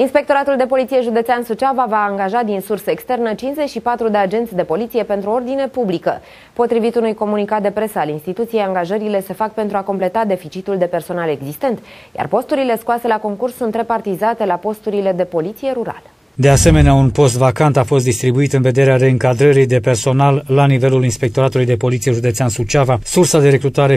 Inspectoratul de Poliție Județean Suceava va angaja din sursă externă 54 de agenți de poliție pentru ordine publică. Potrivit unui comunicat de presă al instituției, angajările se fac pentru a completa deficitul de personal existent, iar posturile scoase la concurs sunt repartizate la posturile de poliție rurală. De asemenea, un post vacant a fost distribuit în vederea reîncadrării de personal la nivelul Inspectoratului de Poliție Județean Suceava, sursa de recrutare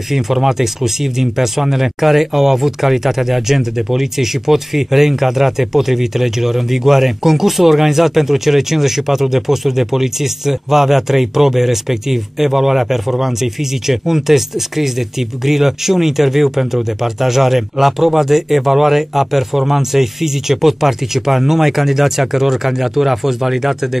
fiind formată exclusiv din persoanele care au avut calitatea de agent de poliție și pot fi reîncadrate potrivit legilor în vigoare. Concursul organizat pentru cele 54 de posturi de polițist va avea trei probe, respectiv evaluarea performanței fizice, un test scris de tip grilă și un interviu pentru departajare. La proba de evaluare a performanței fizice pot participa numai candidații căror candidatură a fost validată de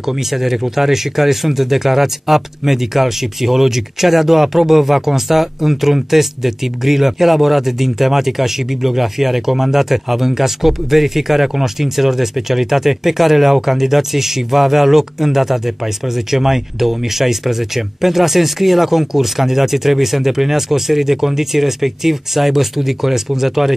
Comisia de Recrutare și care sunt declarați apt medical și psihologic. Cea de-a doua probă va consta într-un test de tip grilă, elaborat din tematica și bibliografia recomandată, având ca scop verificarea cunoștințelor de specialitate pe care le au candidații și va avea loc în data de 14 mai 2016. Pentru a se înscrie la concurs, candidații trebuie să îndeplinească o serie de condiții respectiv să aibă studii corespunzătoare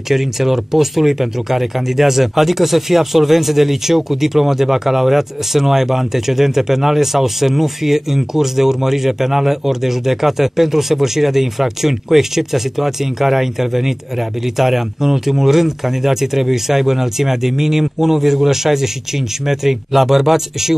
cerințelor postului pentru care candidează, adică să fie absolvenți de liceu cu diplomă diplomă de bacalaureat să nu aibă antecedente penale sau să nu fie în curs de urmărire penală ori de judecată pentru săvârșirea de infracțiuni, cu excepția situației în care a intervenit reabilitarea. În ultimul rând, candidații trebuie să aibă înălțimea de minim 1,65 metri la bărbați și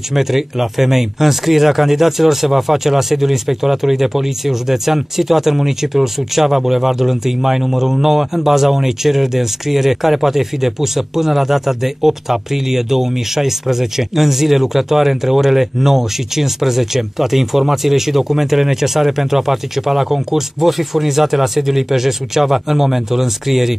1,60 metri la femei. Înscrierea candidaților se va face la sediul Inspectoratului de Poliție Județean, situat în municipiul Suceava, Bulevardul 1 Mai numărul 9, în baza unei cereri de înscriere care poate fi depusă până la data de 8 aprilie aprilie 2016, în zile lucrătoare între orele 9 și 15. Toate informațiile și documentele necesare pentru a participa la concurs vor fi furnizate la sediul IPJ Suceava în momentul înscrierii.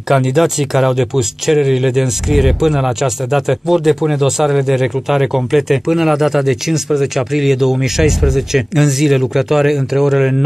Candidații care au depus cererile de înscriere până la această dată vor depune dosarele de recrutare complete până la data de 15 aprilie 2016 în zile lucrătoare între orele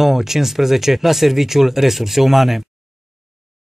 9-15 la Serviciul Resurse Umane.